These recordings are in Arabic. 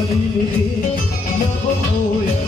Sen dedi, ne bu ya,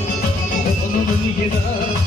onu mu gider?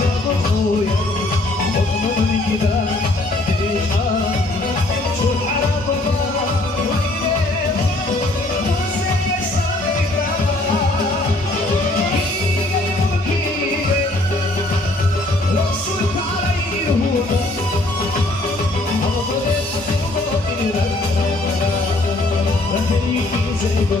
Bunu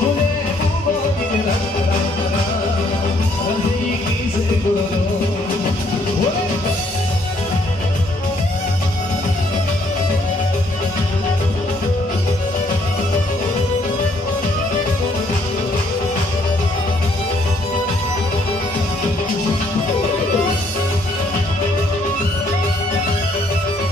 bu?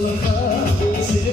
Allah'a seni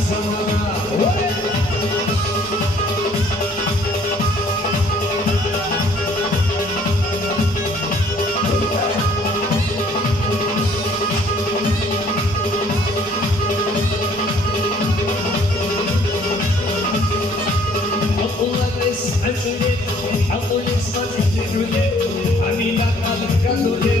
حطوا لي صفتي في الحدود عميلة قلب كاتوليك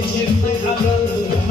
يجي الطيحة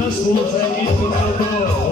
مسروفة يتفرقوا